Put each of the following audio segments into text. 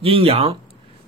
阴阳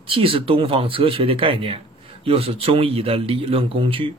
既是东方哲学的概念，又是中医的理论工具。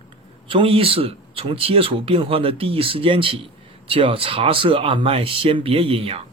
中医师从接触病患的第一时间起，就要查色按脉，先别阴阳。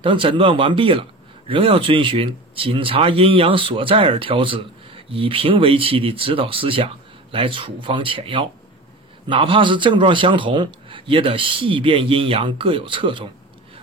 等诊断完毕了，仍要遵循“仅查阴阳所在而调之，以平为期”的指导思想来处方遣药。哪怕是症状相同，也得细辨阴阳各有侧重，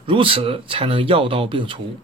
如此才能药到病除。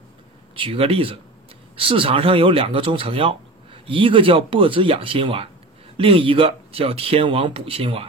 举个例子，市场上有两个中成药，一个叫柏子养心丸，另一个叫天王补心丸，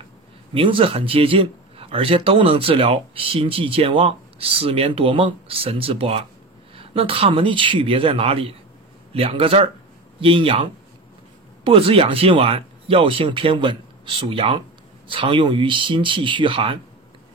名字很接近，而且都能治疗心悸健忘、失眠多梦、神志不安。那它们的区别在哪里？两个字儿：阴阳。柏子养心丸药性偏温，属阳。常用于心气虚寒，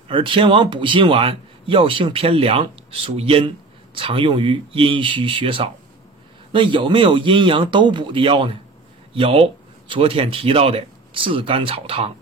而天王补心丸药性偏凉，属阴，常用于阴虚血少。那有没有阴阳都补的药呢？有，昨天提到的炙甘草汤。